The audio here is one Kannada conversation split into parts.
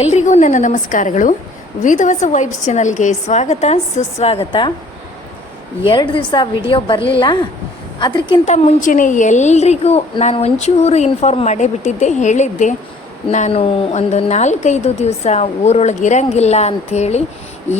ಎಲ್ರಿಗೂ ನನ್ನ ನಮಸ್ಕಾರಗಳು. ವಿಧವಸ ವೈಬ್ಸ್ ಚಾನಲ್ಗೆ ಸ್ವಾಗತ, ಸುಸ್ವಾಗತ. ಎರಡು ದಿವಸ ವಿಡಿಯೋ ಬರಲಿಲ್ಲ. ಅದಕ್ಕಿಂತ ಮುಂಚೆನೇ ಎಲ್ರಿಗೂ ನಾನು ಒಂಚೂರು ಇನ್ಫಾರ್ಮ್ ಮಾಡೇ ಬಿಟ್ಟಿದ್ದೆ, ಹೇಳಿದ್ದೆ. ನಾನು ಒಂದು ನಾಲ್ಕೈದು ದಿವಸ ಊರೊಳಗೆ ಇರಂಗಿಲ್ಲ ಅಂಥೇಳಿ.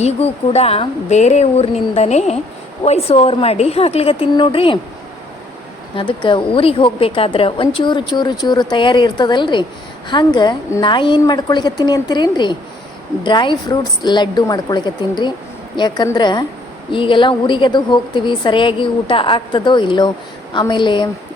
ಈಗೂ ಕೂಡ ಬೇರೆ ಊರಿನಿಂದನೇ ವಾಯ್ಸ್ ಓವರ್ ಮಾಡಿ ಹಾಕ್ಲಿಕತ್ತೀನಿ ನೋಡ್ರಿ. ಅದಕ್ಕೆ ಊರಿಗೆ ಹೋಗ್ಬೇಕಾದ್ರೆ ಒಂಚೂರು ಚೂರು ಚೂರು ತಯಾರಿ ಇರ್ತದಲ್ಲ ರೀ ಹಂಗೆ ನಾ ಏನು ಮಾಡ್ಕೊಳಿಕತ್ತೀನಿ ಅಂತೀರೇನು ರೀ ಡ್ರೈ ಫ್ರೂಟ್ಸ್ ಲಡ್ಡು ಮಾಡ್ಕೊಳಿಕತ್ತೀನಿ ರೀ ಯಾಕಂದ್ರೆ ಈಗೆಲ್ಲ ಊರಿಗೆ ಅದು ಹೋಗ್ತೀವಿ, ಸರಿಯಾಗಿ ಊಟ ಆಗ್ತದೋ ಇಲ್ಲೋ, ಆಮೇಲೆ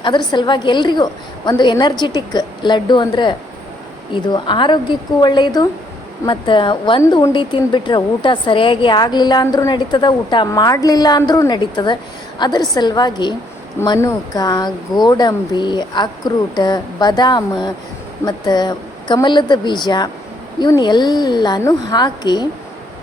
ಅದ್ರ ಸಲುವಾಗಿ ಎಲ್ರಿಗೂ ಒಂದು ಎನರ್ಜೆಟಿಕ್ ಲಡ್ಡು ಅಂದ್ರೆ ಇದು ಆರೋಗ್ಯಕ್ಕೂ ಒಳ್ಳೆಯದು ಮತ್ತು ಒಂದು ಉಂಡಿ ತಿಂದುಬಿಟ್ರೆ ಊಟ ಸರಿಯಾಗಿ ಆಗಲಿಲ್ಲ ಅಂದರೂ ನಡೀತದೆ, ಊಟ ಮಾಡಲಿಲ್ಲ ಅಂದರೂ ನಡೀತದೆ. ಅದ್ರ ಸಲುವಾಗಿ ಮನುಕ, ಗೋಡಂಬಿ, ಅಕ್ರೂಟ, ಬಾದಾಮ ಮತ್ತು ಕಮಲದ ಬೀಜ ಇವನ್ನ ಎಲ್ಲನೂ ಹಾಕಿ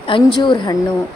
ಅಂಜೂರ ಹಣ್ಣು,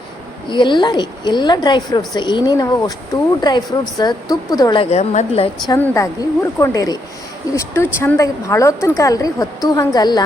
ಎಲ್ಲ ರೀ, ಎಲ್ಲ ಡ್ರೈ ಫ್ರೂಟ್ಸ್ ಏನೇನವ ಅಷ್ಟು ಡ್ರೈ ಫ್ರೂಟ್ಸ್ ತುಪ್ಪದೊಳಗೆ ಮೊದ್ಲು ಚೆಂದಾಗಿ ಹುರ್ಕೊಂಡೇರಿ. ಇವಿಷ್ಟು ಚೆಂದಾಗಿ ಭಾಳ ಹೊತ್ತನ ಕಾಲ ರೀ ಹೊತ್ತು ಹಂಗಲ್ಲ.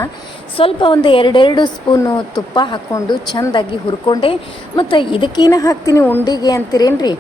ಸ್ವಲ್ಪ ಒಂದು ಎರಡೆರಡು ಸ್ಪೂನು ತುಪ್ಪ ಹಾಕ್ಕೊಂಡು ಚೆಂದಾಗಿ ಹುರ್ಕೊಂಡೆ. ಮತ್ತು ಇದಕ್ಕೇನು ಹಾಕ್ತೀನಿ ಉಂಡಿಗೆ ಅಂತೀರೇನ್ರಿ?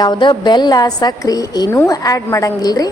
ಯಾವುದೋ ಬೆಲ್ಲ, ಸಕ್ರೆ ಏನೂ ಆ್ಯಡ್ ಮಾಡಂಗಿಲ್ಲ ರೀ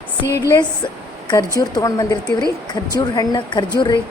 ಸೀಡ್ಲೆಸ್ ಖರ್ಜೂರ್ ತೊಗೊಂಡು ಬಂದಿರ್ತೀವಿ ರೀ ಖರ್ಜೂರ್ ಹಣ್ಣು, ಖರ್ಜೂರ್ ರೀ.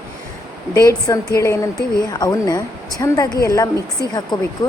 ಡೇಟ್ಸ್ ಅಂಥೇಳಿ ಏನಂತೀವಿ ಅವನ್ನ ಚೆಂದಾಗಿ ಎಲ್ಲ ಮಿಕ್ಸಿಗೆ ಹಾಕ್ಕೋಬೇಕು.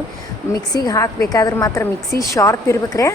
ಮಿಕ್ಸಿಗೆ ಹಾಕಬೇಕಾದ್ರೆ ಮಾತ್ರ ಮಿಕ್ಸಿ ಶಾರ್ಪ್ ಇರ್ಬೇಕ್ರೆ.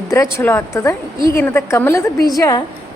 ಇದ್ರೆ ಚಲೋ ಆಗ್ತದೆ. ಈಗೇನದ ಕಮಲದ ಬೀಜ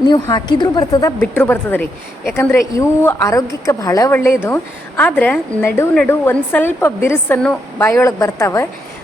ನೀವು ಹಾಕಿದ್ರೂ ಬರ್ತದ ಬಿಟ್ಟರು ಬರ್ತದೆ ರೀ. ಯಾಕಂದರೆ ಇವು ಆರೋಗ್ಯಕ್ಕೆ ಬಹಳ ಒಳ್ಳೆಯದು ಆದ್ರೆ ನಡು ನಡು ಒಂದು ಸ್ವಲ್ಪ ಬಿರುಸನ್ನು ಬಾಯೊಳಗೆ ಬರ್ತಾವೆ.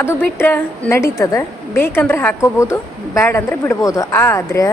ಅದು ಬಿಟ್ಟರೆ ನಡೀತದ. ಬೇಕಂದ್ರೆ ಹಾಕ್ಕೋಬೋದು ಬ್ಯಾಡ ಅಂದ್ರೆ ಬಿಡ್ಬೋದು. ಆದ್ರೆ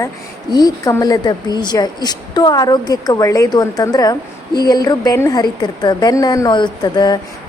ಈ ಕಮಲದ ಬೀಜ ಇಷ್ಟು ಆರೋಗ್ಯಕ್ಕೆ ಒಳ್ಳೆಯದು ಅಂತಂದ್ರೆ ಈಗ ಎಲ್ಲರೂ ಬೆನ್ನು ಹರಿತಿರ್ತದೆ ಬೆನ್ನು ನೋಯ್ತದ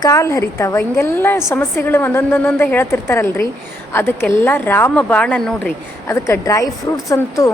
ಕಾಲು ಹರಿತಾವ, ಹಿಂಗೆಲ್ಲ ಸಮಸ್ಯೆಗಳು ಒಂದೊಂದೊಂದೊಂದು ಹೇಳ್ತಿರ್ತಾರಲ್ರಿ. ಅದಕ್ಕೆಲ್ಲ ರಾಮ ಬಾಣ ನೋಡ್ರಿ. ಅದಕ್ಕೆ ಡ್ರೈ ಫ್ರೂಟ್ಸ್ ಅಂತೂ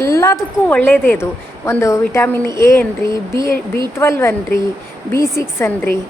ಎಲ್ಲದಕ್ಕೂ ಒಳ್ಳೆಯದೇ ಇದು. ಒಂದು ವಿಟಾಮಿನ್ ಎ ಅನ್ರಿ, ಬಿ ಬಿ ಟ್ವೆಲ್ವ್ ಅನ್ರಿ ಬಿ ಸಿಕ್ಸ್ ಅನ್ರಿ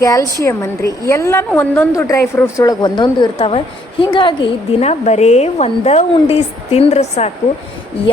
ಕ್ಯಾಲ್ಶಿಯಮ್ ಅನ್ರಿ, ಎಲ್ಲನೂ ಒಂದೊಂದು ಡ್ರೈ ಫ್ರೂಟ್ಸ್ ಒಳಗೆ ಒಂದೊಂದು ಇರ್ತಾವೆ. ಹೀಗಾಗಿ ದಿನ ಬರೇ ಒಂದ ಉಂಡಿ ತಿಂದ್ರೆ ಸಾಕು.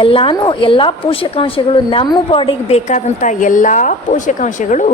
ಎಲ್ಲಾನು ಎಲ್ಲ ಪೋಷಕಾಂಶಗಳು ನಮ್ಮ ಬಾಡಿಗೆ ಬೇಕಾದಂಥ ಎಲ್ಲ ಪೋಷಕಾಂಶಗಳು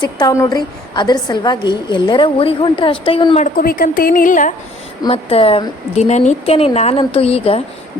ಸಿಗ್ತಾವೆ ನೋಡ್ರಿ. ಅದ್ರ ಸಲುವಾಗಿ ಎಲ್ಲರ ಊರಿಗೆ ಹೊಂಟ್ರೆ ಅಷ್ಟೇ ಇವನ್ ಮಾಡ್ಕೋಬೇಕಂತ ಏನಿಲ್ಲ ಮತ್ತು ದಿನನಿತ್ಯನೇ ನಾನಂತೂ ಈಗ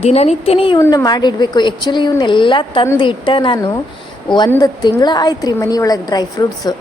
ದಿನನಿತ್ಯನೇ ಇವನ್ನ ಮಾಡಿಡಬೇಕು. ಆ್ಯಕ್ಚುಲಿ ಇವನ್ನೆಲ್ಲ ತಂದು ಇಟ್ಟ ನಾನು ಒಂದು ತಿಂಗಳ ಆಯ್ತು ರೀ ಮನೆಯೊಳಗೆ ಡ್ರೈ ಫ್ರೂಟ್ಸು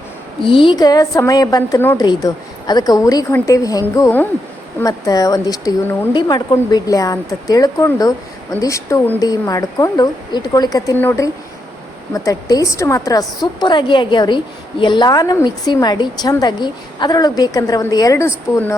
ಈಗ ಸಮಯ ಬಂತು ನೋಡ್ರಿ ಇದು. ಅದಕ್ಕೆ ಊರಿಗೆ ಹೊಂಟೇವಿ ಹೆಂಗೂ, ಮತ್ತು ಒಂದಿಷ್ಟು ಇವನು ಉಂಡಿ ಮಾಡ್ಕೊಂಡು ಬಿಡ್ಲ್ಯಾ ಅಂತ ತಿಳ್ಕೊಂಡು ಒಂದಿಷ್ಟು ಉಂಡಿ ಮಾಡಿಕೊಂಡು ಇಟ್ಕೊಳಿಕತ್ತೀನಿ ನೋಡ್ರಿ. ಮತ್ತು ಟೇಸ್ಟ್ ಮಾತ್ರ ಸೂಪರಾಗಿ ಆಗ್ಯಾವ್ರಿ. ಎಲ್ಲಾನು ಮಿಕ್ಸಿ ಮಾಡಿ ಚೆಂದಾಗಿ ಅದರೊಳಗೆ ಬೇಕಂದ್ರೆ ಒಂದು ಎರಡು ಸ್ಪೂನ್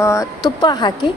ತುಪ್ಪ ಹಾಕಿ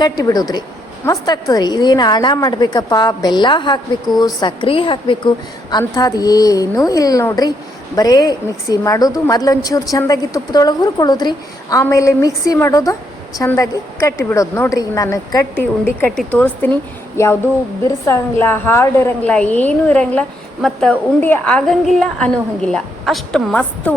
ಕಟ್ಟಿ ಬಿಡೋದ್ರಿ ಮಸ್ತ್ ಆಗ್ತದೆ ರೀ ಇದೇನು ಹಣ ಮಾಡಬೇಕಪ್ಪ. ಬೆಲ್ಲ ಹಾಕಬೇಕು, ಸಕ್ರೆ ಹಾಕಬೇಕು ಅಂಥದ್ದು ಏನೂ ಇಲ್ಲ ನೋಡ್ರಿ. ಬರೇ ಮಿಕ್ಸಿ ಮಾಡೋದು ಮೊದಲೊಂಚೂರು ಚೆಂದಾಗಿ ತುಪ್ಪದೊಳಗೆ ಹುರ್ಕೊಳ್ಳೋದ್ರಿ. ಆಮೇಲೆ ಮಿಕ್ಸಿ ಮಾಡೋದು, ಚೆಂದಾಗಿ ಕಟ್ಟಿ ಬಿಡೋದು ನೋಡ್ರಿ. ಈಗ ನಾನು ಕಟ್ಟಿ, ಉಂಡಿ ಕಟ್ಟಿ ತೋರಿಸ್ತೀನಿ. ಯಾವುದೂ ಬಿರ್ಸಂಗಿಲ್ಲ ಹಾರ್ಡ್ ಇರಂಗಿಲ್ಲ ಏನೂ ಇರಂಗಿಲ್ಲ ಮತ್ತು ಉಂಡಿ ಆಗಂಗಿಲ್ಲ ಅನ್ನೋ ಹಂಗಿಲ್ಲ ಅಷ್ಟು ಮಸ್ತ್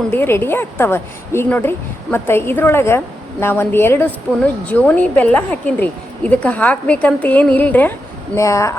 ಉಂಡಿ ರೆಡಿ ಆಗ್ತವೆ. ಈಗ ನೋಡ್ರಿ, ಮತ್ತು ಇದ್ರೊಳಗೆ ನಾ ಒಂದು ಎರಡು ಸ್ಪೂನು ಜೋನಿ ಬೆಲ್ಲ ಹಾಕೀನಿ ಇದಕ್ಕೆ ಹಾಕ್ಬೇಕಂತ ಏನು ಇಲ್ಲರೆ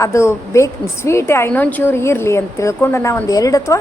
ಅದು ಬೇಕು, ಸ್ವೀಟ್ ಇನ್ನೊಂಚೂರು ಇರಲಿ ಅಂತ ತಿಳ್ಕೊಂಡು ನಾ ಒಂದು ಎರಡು ಅಥವಾ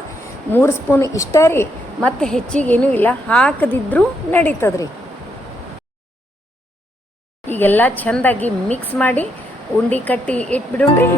ಮೂರು ಸ್ಪೂನ್ ಇಷ್ಟ ರೀ. ಮತ್ತು ಹೆಚ್ಚಿಗೆ ಏನೂ ಇಲ್ಲ. ಹಾಕದಿದ್ರೂ ನಡೀತದ್ರಿ. ಈಗೆಲ್ಲ ಚೆಂದಾಗಿ ಮಿಕ್ಸ್ ಮಾಡಿ ಉಂಡಿ ಕಟ್ಟಿ ಇಟ್ಬಿಡೋಣ್ರಿ.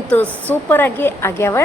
ಅಂತೂ ಸೂಪರಾಗಿ ಆಗ್ಯಾವ.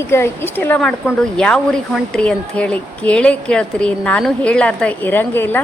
ಈಗ ಇಷ್ಟೆಲ್ಲ ಮಾಡಿಕೊಂಡು ಯಾವ ಊರಿಗೆ ಹೊಂಟ್ರಿ ಅಂತ ಹೇಳಿ ಕೇಳೇ ಕೇಳ್ತೀರಿ. ನಾನು ಹೇಳಾರ್ದ ಇರಂಗೇ ಇಲ್ಲ.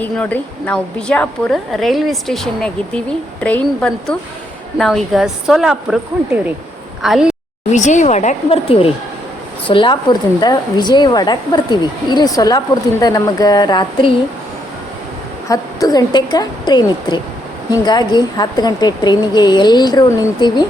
ಈಗ ನೋಡ್ರಿ, ನಾವು ಬಿಜಾಪುರ ರೈಲ್ವೆ ಸ್ಟೇಷನ್ನಾಗ ಇದ್ದೀವಿ. ಟ್ರೈನ್ ಬಂತು. ನಾವು ಈಗ ಸೋಲಾಪುರಕ್ಕೆ ಹೊಂಟೀವ್ರಿ. ಅಲ್ಲಿ ವಿಜಯವಾಡಕ್ಕೆ ಬರ್ತೀವಿ ರೀ ಸೊಲ್ಲಾಪುರದಿಂದ ವಿಜಯವಾಡಕ್ಕೆ ಬರ್ತೀವಿ. ಇಲ್ಲಿ ಸೊಲ್ಲಾಪುರದಿಂದ ನಮಗೆ ರಾತ್ರಿ ಹತ್ತು ಗಂಟೆಗೆ ಟ್ರೈನ್ ಇತ್ತು ರೀ ಹೀಗಾಗಿ ಹತ್ತು ಗಂಟೆ ಟ್ರೈನಿಗೆ ಎಲ್ಲರೂ ನಿಂತೀವಿ.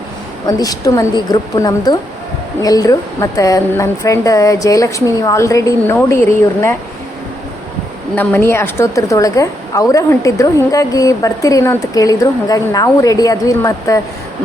ಒಂದಿಷ್ಟು ಮಂದಿ ಗ್ರೂಪ್ ನಮ್ಮದು ಎಲ್ಲರೂ ಮತ್ತು ನನ್ನ ಫ್ರೆಂಡ್ ಜಯಲಕ್ಷ್ಮಿ ನೀವು ಆಲ್ರೆಡಿ ನೋಡಿರಿ ಇವ್ರನ್ನ ನಮ್ಮ ಮನೆ ಅಷ್ಟೋತ್ತರದೊಳಗೆ ಅವರೇ ಹೊಂಟಿದ್ರು, ಹೀಗಾಗಿ ಬರ್ತೀರೇನೋ ಅಂತ ಕೇಳಿದರು. ಹಾಗಾಗಿ ನಾವು ರೆಡಿ ಆದ್ವಿ, ಮತ್ತು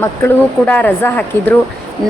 ಮಕ್ಕಳಿಗೂ ಕೂಡ ರಜಾ ಹಾಕಿದ್ರು.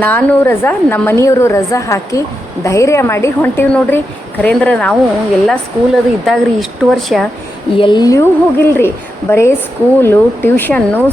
ನಾನು ರಜಾ ನಮ್ಮ ಮನೆಯವರು ರಜಾ ಹಾಕಿ ಧೈರ್ಯ ಮಾಡಿ ಹೊಂಟೀವಿ ನೋಡ್ರಿ. ಖರೇಂದ್ರ, ನಾವು ಎಲ್ಲ ಸ್ಕೂಲದು ಇದ್ದಾಗ ರೀ ಇಷ್ಟು ವರ್ಷ ಎಲ್ಲಿಯೂ ರೀ ಬರೀ ಸ್ಕೂಲು ಟ್ಯೂಷನ್ನು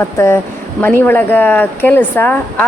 ಮತ್ತು ಮನೆ ಒಳಗೆ ಕೆಲಸ,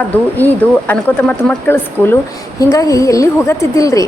ಅದು, ಇದು, ಅನ್ಕೋತ ಮತ್ತು ಮಕ್ಕಳ ಸ್ಕೂಲು ಹೀಗಾಗಿ ಎಲ್ಲಿ ಹೋಗತ್ತಿದ್ದಿಲ್ರಿ?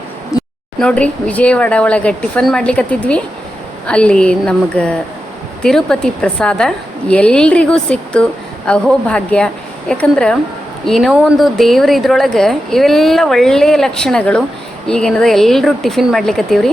ನೋಡ್ರಿ, ವಿಜಯವಾಡ ಒಳಗೆ ಟಿಫನ್ ಮಾಡ್ಲಿಕ್ಕತ್ತಿದ್ವಿ ಅಲ್ಲಿ ನಮಗೆ ತಿರುಪತಿ ಪ್ರಸಾದ ಎಲ್ರಿಗೂ ಸಿಕ್ತು. ಅಹೋ ಭಾಗ್ಯ. ಯಾಕಂದ್ರೆ ಏನೋ ಒಂದು ದೇವ್ರ ಇದ್ರೊಳಗೆ ಇವೆಲ್ಲ ಒಳ್ಳೆಯ ಲಕ್ಷಣಗಳು. ಈಗೇನದ ಎಲ್ಲರೂ ಟಿಫಿನ್ ಮಾಡ್ಲಿಕ್ಕತ್ತೀವ್ರಿ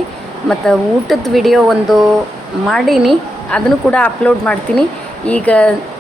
ಮತ್ತು ಊಟದ ವಿಡಿಯೋ ಒಂದು ಮಾಡೀನಿ. ಅದನ್ನು ಕೂಡ ಅಪ್ಲೋಡ್ ಮಾಡ್ತೀನಿ. ಈಗ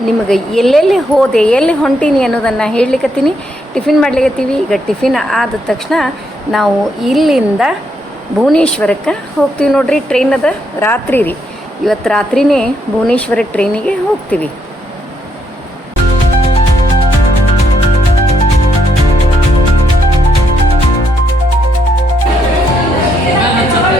ನಿಮಗೆ ಎಲ್ಲೆಲ್ಲಿ ಹೋದೆ, ಎಲ್ಲಿ ಹೊಂಟೀನಿ ಅನ್ನೋದನ್ನು ಹೇಳಲಿಕ್ಕತ್ತೀನಿ ಟಿಫಿನ್ ಮಾಡ್ಲಿಕ್ಕತ್ತೀವಿ ಈಗ ಟಿಫಿನ್ ಆದ ತಕ್ಷಣ ನಾವು ಇಲ್ಲಿಂದ ಭುವನೇಶ್ವರಕ್ಕೆ ಹೋಗ್ತೀವಿ ನೋಡ್ರಿ, ಟ್ರೈನ್ ಅದ ರಾತ್ರಿ ರೀ. ಇವತ್ತು ರಾತ್ರಿನೇ ಭುವನೇಶ್ವರ ಟ್ರೈನಿಗೆ ಹೋಗ್ತೀವಿ.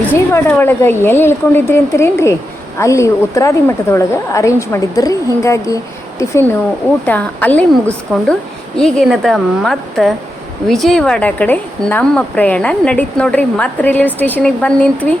ವಿಜಯವಾಡ ಒಳಗೆ ಎಲ್ಲಿ ಇಳ್ಕೊಂಡಿದ್ರಿ ಅಂತೀರೇನ್ರಿ? ಅಲ್ಲಿ ಉತ್ತರಾದಿ ಮಠದೊಳಗೆ ಅರೇಂಜ್ ಮಾಡಿದ್ರಿ ಹೀಗಾಗಿ ಟಿಫಿನ್ನು ಊಟ ಅಲ್ಲೇ ಮುಗಿಸ್ಕೊಂಡು ಈಗೇನದ ಮತ್ತು ವಿಜಯವಾಡ ಕಡೆ ನಮ್ಮ ಪ್ರಯಾಣ ನಡೀತು ನೋಡ್ರಿ. ಮತ್ತೆ ರೈಲ್ವೆ ಸ್ಟೇಷನಿಗೆ ಬಂದು ನಿಂತ್ವಿ.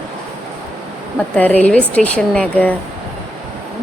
ಮತ್ತು ರೈಲ್ವೆ ಸ್ಟೇಷನ್ನಾಗ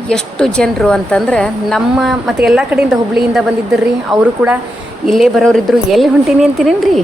ಎಷ್ಟು ಜನರು ಅಂತಂದ್ರೆ ನಮ್ಮ ಮತ್ತು ಎಲ್ಲ ಕಡೆಯಿಂದ ಹುಬ್ಳಿಯಿಂದ ಬಂದಿದ್ದರ್ರಿ. ಅವರು ಕೂಡ ಇಲ್ಲೇ ಬರೋರಿದ್ರು. ಎಲ್ಲಿ ಹೊಂಟೀನಿ ಅಂತೀನೇನ್ರಿ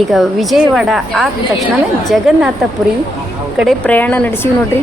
ಈಗ ವಿಜಯವಾಡ ಆದ ತಕ್ಷಣ ಜಗನ್ನಾಥಪುರಿ ಕಡೆ ಪ್ರಯಾಣ ನಡೆಸಿವಿ ನೋಡ್ರಿ.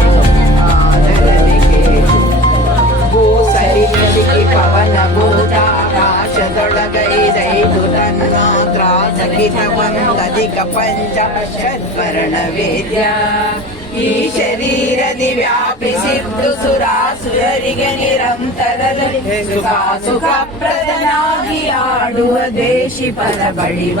ನಿರಂತರದಲ್ಲಿ ಸುಖ ಸುಖಪ್ರದನಾಗಿ ಆಡುವ ದೇಶಿ ಪದ ಬಳಿವ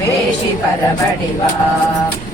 ದೇಶಿ ಪರ ಬಳಿವ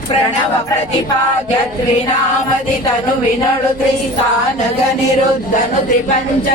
ಪ್ರಣವ ಪ್ರತಿಪಾದ್ಯ ತ್ರಿನಾಮದಿ ತನುವಿನಳು ತ್ರಿಸ್ಥಾನಗ ನಿರುದ್ಧನು ತ್ರಿಪಂಚ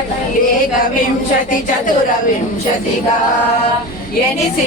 ಏಕವಿಂಶತಿ ಚತುರವಿಂಶತಿಗ ಎನಿಸಿ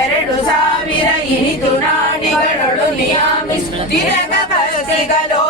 ಎರಡು ಸಾವಿರ ಇನಿತು ನಾಡಿಗಳೊಳು ನಿಯಾಮಿಸಿ ತಿರಗ ಬಸಿಗ ಲೋಕದೊಳು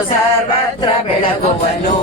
ಸರ್ವತ್ರ ಬೆಳಗುವನು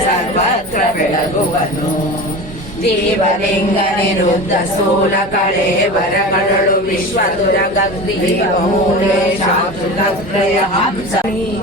ಸರ್ವತ್ರ ಬೆಳಗುವನು ದೇವಲಿಂಗ ನಿರುದ್ಧ ಸ್ಥೂಲ ಕಳೆ ವರಗಳಳು ವಿಶ್ವದುರಗಗ್ರೀವಮೂಲೆ ಶಾತುಲತ್ರಯ ಹಂಸ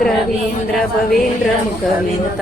ರವೀಂದ್ರ ಪವೀಂದ್ರ ಮುಖವಿಂತ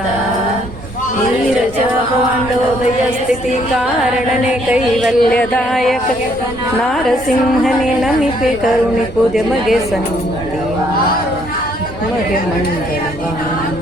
ನೀರಜ ಪಾಂಡೋದಯ ಸ್ಥಿತಿ ಕಾರಣನೆ ಕೈವಲ್ಯದಾಯಕ ನಾರಸಿಂಹನೆ ನಮಿಪೆ ಕರುಣಿ ಪೂಜೆ ಮಗೆ ಸನ್ಮತಿ ಮಗೆ ಮಂಗಳವಾನ್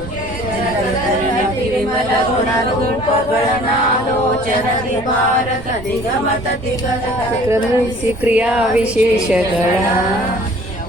ವಿಮಲ ಗುಣರೂಪಗಳನಾಲೋಚನದಿ ಭಾರತ ದಿಗಮತ ದಿಗದ ಕ್ರಮಿಸಿ ಕ್ರಿಯಾ ವಿಶೇಷಗಳ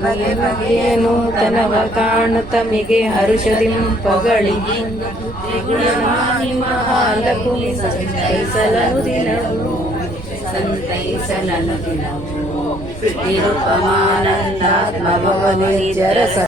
ಬಗೆ ಬಗೆಯ ನೂತನವ ಕಾಣು ತಮಿಗೆ ಹರುಷದಿಂಪಗಳಿ ಮಹಾಲಕುಮಿ ಸಂತೈಸಲನು ದಿನವು ಸಂತೈಸಲನು ದಿನವು ನಿರುಪಮಾನಂದಾತ್ಮಭವನು ನಿಜರಸ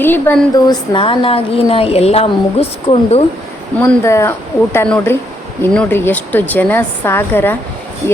ಇಲ್ಲಿ ಬಂದು ಸ್ನಾನ ಗೀನ ಎಲ್ಲ ಮುಗಿಸ್ಕೊಂಡು ಮುಂದೆ ಊಟ ನೋಡ್ರಿ. ಇನ್ನು ನೋಡ್ರಿ ಎಷ್ಟು ಜನ ಸಾಗರ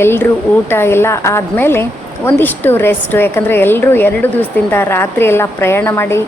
ಎಲ್ಲರೂ ಊಟ ಎಲ್ಲ ಆದಮೇಲೆ ಒಂದಿಷ್ಟು ರೆಸ್ಟು ಯಾಕಂದರೆ ಎಲ್ಲರೂ ಎರಡು ದಿವಸದಿಂದ ರಾತ್ರಿ ಎಲ್ಲ ಪ್ರಯಾಣ ಮಾಡಿ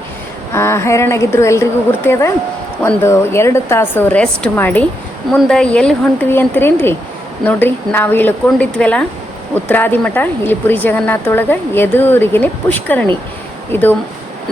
ಹೈರಾಣಾಗಿದ್ದರು ಎಲ್ರಿಗೂ ಗುರ್ತಿ ಅದ. ಒಂದು ಎರಡು ತಾಸು ರೆಸ್ಟ್ ಮಾಡಿ ಮುಂದೆ ಎಲ್ಲಿ ಹೊಂಟ್ವಿ ಅಂತೀರೇನ್ರಿ? ನೋಡ್ರಿ, ನಾವು ಇಳ್ಕೊಂಡಿದ್ವಲ್ಲ ಉತ್ತರಾದಿ ಮಠ, ಇಲ್ಲಿ ಪುರಿ ಜಗನ್ನಾಥ ಒಳಗೆ ಎದುರಿಗೇನೆ ಪುಷ್ಕರಣಿ. ಇದು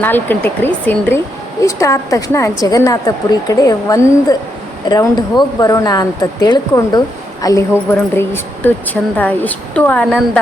ನಾಲ್ಕು ಗಂಟೆಗೆ ರೀ ಸಿಂಡ್ರಿ ಇಷ್ಟ ಆದ ತಕ್ಷಣ ಜಗನ್ನಾಥಪುರಿ ಕಡೆ ಒಂದು ರೌಂಡ್ ಹೋಗಿ ಬರೋಣ ಅಂತ ತಿಳ್ಕೊಂಡು ಅಲ್ಲಿ ಹೋಗಿ ಬರೋಣ್ರಿ ಇಷ್ಟು ಚಂದ, ಇಷ್ಟು ಆನಂದ.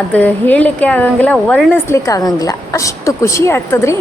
ಅದು ಹೇಳಲಿಕ್ಕೆ ಆಗಂಗಿಲ್ಲ, ವರ್ಣಿಸ್ಲಿಕ್ಕೆ ಆಗಂಗಿಲ್ಲ. ಅಷ್ಟು ಖುಷಿ ಆಗ್ತದ್ರಿ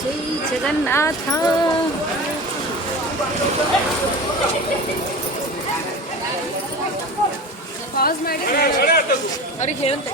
ಜೈ ಜಗನ್ನಾಥ ಪಾಸ್ ಮಾಡಿ. ಅವ್ರಿಗೆ ಹೇಳುತ್ತೆ.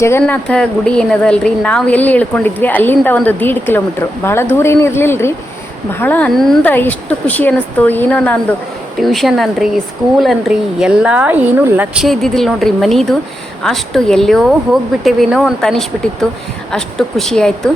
ಜಗನ್ನಾಥ ಗುಡಿ ಏನದಲ್ರಿ? ನಾವು ಎಲ್ಲಿ ಇಳ್ಕೊಂಡಿದ್ವಿ? ಅಲ್ಲಿಂದ ಒಂದು ದೀಡ್ ಕಿಲೋಮೀಟ್ರ್. ಭಾಳ ದೂರ ಏನು ಇರಲಿಲ್ಲ ರೀ ಬಹಳ ಅಂದ ಎಷ್ಟು ಖುಷಿ ಅನ್ನಿಸ್ತು ಏನೋ ನಂದು ಟ್ಯೂಷನ್ ಅನ್ರಿ ಸ್ಕೂಲ್ ಅನ್ರಿ ಎಲ್ಲ ಏನೂ ಲಕ್ಷ್ಯ ಇದ್ದಿದ್ದಿಲ್ಲ ನೋಡ್ರಿ ಮನೀದು. ಅಷ್ಟು ಎಲ್ಲೋ ಹೋಗಿಬಿಟ್ಟೇವೇನೋ ಅಂತ ಅನಿಸ್ಬಿಟ್ಟಿತ್ತು. ಅಷ್ಟು ಖುಷಿ ಆಯಿತು.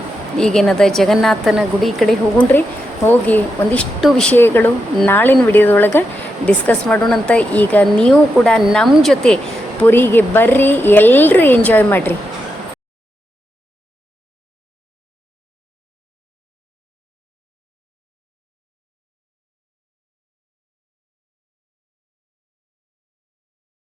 ಈಗೇನದ ಜಗನ್ನಾಥನ ಗುಡಿ ಕಡೆ ಹೋಗುಣ್ರಿ. ಹೋಗಿ ಒಂದಿಷ್ಟು ವಿಷಯಗಳು ನಾಳಿನ ವಿಡಿಯೋದೊಳಗೆ ಡಿಸ್ಕಸ್ ಮಾಡೋಣಂತ ಈಗ ನೀವು ಕೂಡ ನಮ್ಮ ಜೊತೆ ಪುರಿಗೆ ಬರ್ರಿ ಎಲ್ಲರೂ ಎಂಜಾಯ್ ಮಾಡಿರಿ.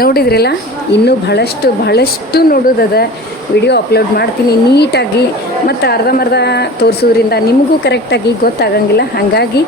ನೋಡಿದ್ರಲ್ಲ? ಇನ್ನೂ ಬಹಳಷ್ಟು ಬಹಳಷ್ಟು ನೋಡೋದದ ವಿಡಿಯೋ ಅಪ್ಲೋಡ್ ಮಾಡ್ತೀನಿ ನೀಟಾಗಿ. ಮತ್ತು ಅರ್ಧಂಬರ್ಧ ತೋರಿಸೋದ್ರಿಂದ ನಿಮಗೂ ಕರೆಕ್ಟಾಗಿ ಗೊತ್ತಾಗಂಗಿಲ್ಲ. ಹಾಗಾಗಿ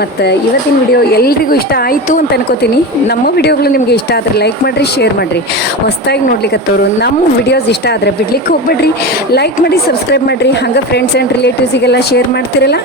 ಮತ್ತು ಇವತ್ತಿನ ವಿಡಿಯೋ ಎಲ್ರಿಗೂ ಇಷ್ಟ ಆಯಿತು ಅಂತ ಅನ್ಕೋತೀನಿ. ನಮ್ಮ ವಿಡಿಯೋಗಳು ನಿಮಗೆ ಇಷ್ಟ ಆದರೆ ಲೈಕ್ ಮಾಡಿರಿ ಶೇರ್ ಮಾಡಿರಿ. ಹೊಸ್ದಾಗಿ ನೋಡ್ಲಿಕ್ಕತ್ತವರು ನಮ್ಮ ವಿಡಿಯೋಸ್ ಇಷ್ಟ ಆದರೆ ಬಿಡ್ಲಿಕ್ಕೆ ಹೋಗ್ಬೇಡ್ರಿ. ಲೈಕ್ ಮಾಡಿ ಸಬ್ಸ್ಕ್ರೈಬ್ ಮಾಡಿರಿ. ಹಂಗೆ ಫ್ರೆಂಡ್ಸ್ ಆ್ಯಂಡ್ ರಿಲೇಟಿವ್ಸಿಗೆಲ್ಲ ಶೇರ್ ಮಾಡ್ತಿರಲ್ಲ.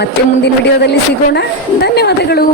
ಮತ್ತೆ ಮುಂದಿನ ವಿಡಿಯೋದಲ್ಲಿ ಸಿಗೋಣ. ಧನ್ಯವಾದಗಳು.